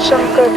शंकर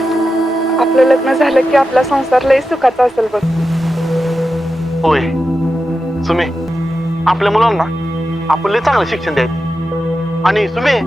आपलं लग्न झालं की आपला संसार लय सुखाचा असेल बघ. होय. सुमे आपल्या मुलांना आपण लय चांगलं शिक्षण द्यायचं. आणि सुमे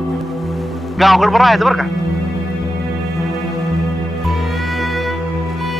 गावाकडे पण राहायचं बरं का?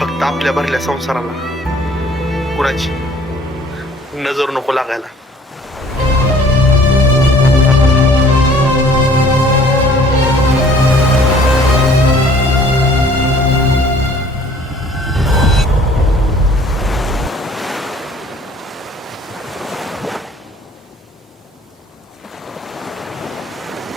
फक्त आपल्या भरल्या संसाराला कुणाची नजर नको लागायला.